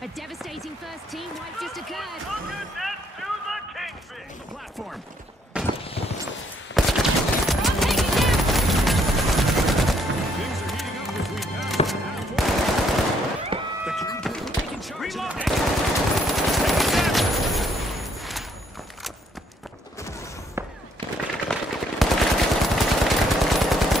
A devastating first team wipe just occurred. Welcome to the Kingfish. Platform.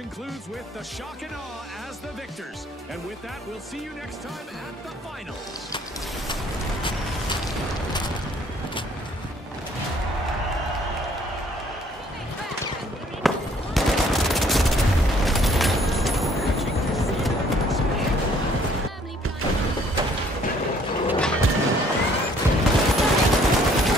Concludes with the shock and awe as the victors. And with that, we'll see you next time at the finals.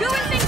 Go and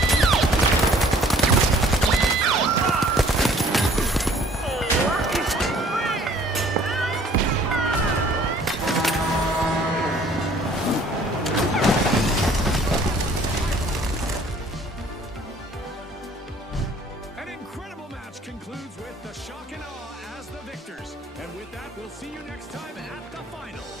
We'll see you next time at the final.